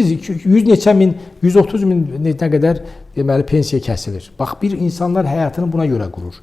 100 neçə min, 130 min nə qədər deməli pensiya kəsilir. Bax bir insanlar həyatını buna görə qurur.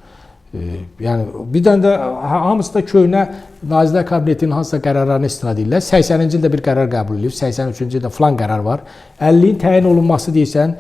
E, yəni bir dənə də ha- hamısı da köhnə Nazirlər Kabinetinin hansısa qərarlarına istinad edirlər. 80-ci ildə bir qərar qəbul edilib, 83-cü ildə falan qərar var. 50-nin təyin olunması deyirsən,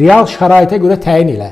real şəraitə görə təyin elə.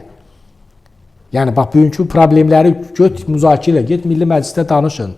Yəni bax bugünkü problemləri göt müzakirə, get Milli Məclisdə danışın.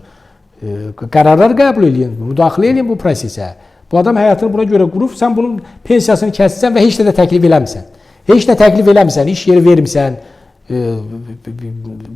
E, Qərarlar qəbul edin, müdaxilə edin bu prosesə. Bu adam həyatını buna görə qurub, sən bunun pensiyasını kəssən və heç nə də təklif eləmirsən. Heç nə təklif eləmirsən, iş yeri vermirsən.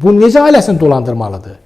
Bu necə ailəsini dolandırmalıdır?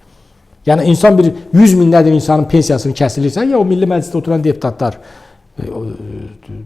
Yəni insan bir 100 minlərdən insanın pensiyasını kəsilirsə, ya o Milli Məclisdə oturan deputatlar e, e,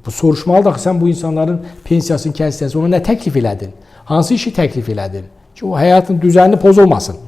bu soruşmalıdır axı sən bu insanların pensiyasını kəssən, ona nə təklif elədin? Hansı işi təklif elədin? Ki o həyatın düzəni pozulmasın.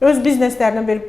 Öz bizneslərinə bir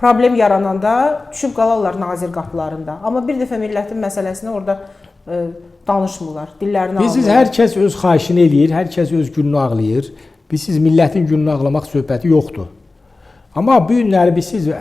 problem yarananda düşüb qalarlar nazir qapılarında. Amma bir dəfə millətin məsələsini orada e, danışmırlar. Dillərini Biz almırlar. hər kəs öz xahişini eləyir, hər kəs öz gününü ağlayır. Biz siz millətin gününü ağlamaq söhbəti yoxdur. Amma bu günləri biz siz ə,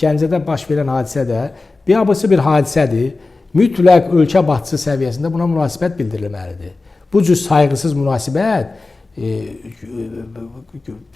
Gəncədə baş verən hadisə də biabısı bir hadisədir. Mütləq ölkə başçısı səviyyəsində buna münasibət bildirilməlidir. Bu cür sayğısız münasibət e,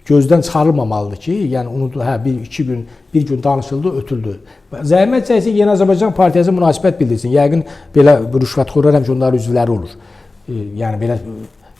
gözdən çıxarılmamalıdır ki, yəni unudul, hə bir iki gün, bir gün danışıldı, ötüldü. Zəhmət çəksin Yeni Azərbaycan Partiyası münasibət bildirsin. Yəqin belə rüşvətxorlar həmişə onların üzvləri olur. E, yəni belə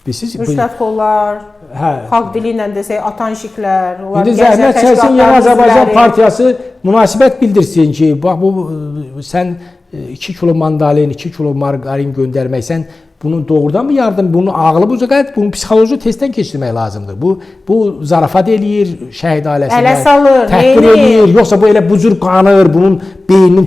bilirsiz, Rüşvətxorlar, hə. xalq dili ilə desək atanşiklər, onlar İndi zəhmət çəksin Yeni Azərbaycan. Partiyası münasibət bildirsin ki, bax bu e, sən 2 kilo mandalin, 2 kilo margarin göndərməksən bunun doğrudanmı yardım, bunun ağlı bu qədər, bunun psixoloji testdən keçirmək lazımdır. Bu bu zarafat eləyir şəhid ailəsinə. Ələ salır, təhqir eləyir, yoxsa bu elə bu cür qanır, bunun beyninin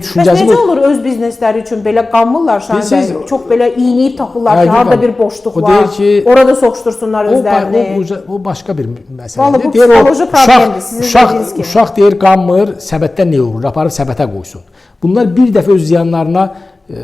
düşüncəsi necə bu. olur öz biznesləri üçün belə qanmırlar bəy? Çox belə iynəyib tapırlar ki, harda bir boşluq o var. deyir ki- Orada soxuştursunlar O, özlərini. o, o başqa bir Vallahi məsələdir. bu Deyir o, psixoloji problemdir, sizin uşaq, uşaq deyir qanmır, səbətdən nə olur? Aparıb səbətə qoysun. Bunlar bir dəfə öz ziyanlarına e,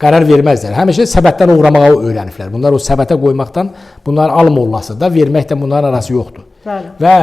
qərar verməzlər. Həmişə səbətdən uğramağa öyrəniblər. Bunlar o səbətə qoymaqdan, bunlar al mollası da, verməklə bunların arası yoxdur. Bəli. Və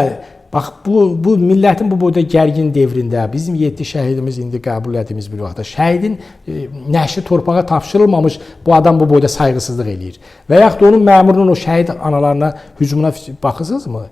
bax bu bu millətin bu boyda gərgin devrində bizim 7 şəhidimiz indi qəbul etdiyimiz bir vaxtda şəhidin e, nəşri torpağa tapşırılmamış bu adam bu boyda sayğısızlıq eləyir. Və yaxud da onun məmurunun o şəhid analarına hücumuna baxırsınızmı?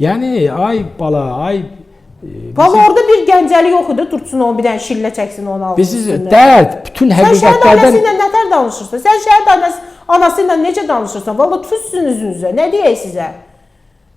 Yəni ay bala, ay e, Valla orada bir gəncəli yox idi, tutsun onu bir dənə şillə çəksin onu alsın. biz dərd bütün Sən şəhid həqiqətlərdən anası ilə nətər danışırsan? Sən şəhid anası, anası ilə necə danışırsan? Valla tüssün üzünüzə. Nə deyək sizə?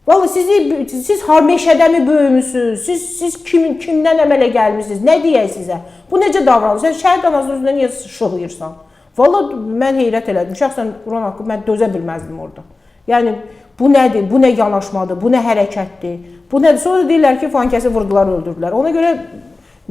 Valla sizi siz har meşədəmi böyümüsüz? Siz siz kimin kimdən əmələ gəlmisiniz? Nə deyək sizə? Bu necə davranış? Sən şəhid anasının üzünə niyə şığıyırsan? Valla mən heyrət elədim. Şəxsən Quran haqqı mən dözə bilməzdim orada. Yəni bu nədir? Bu nə yanaşmadır? Bu nə hərəkətdir? Bu nədir? Sonra deyirlər ki, falan kəsi vurdular, öldürdülər. Ona görə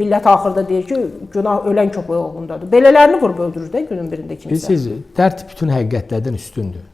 millət axırda deyir ki, günah ölən köpək oğlundadır. Belələrini vurub öldürür də günün birində kimsə. Bilirsiniz, dərd bütün həqiqətlərdən üstündür.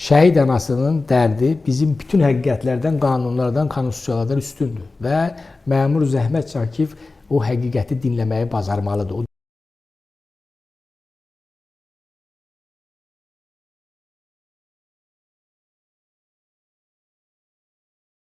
Şəhid anasının dərdi bizim bütün həqiqətlərdən, qanunlardan, konstitusiyalardan üstündür və məmur Zəhmət Şakif o həqiqəti dinləməyi bacarmalıdır.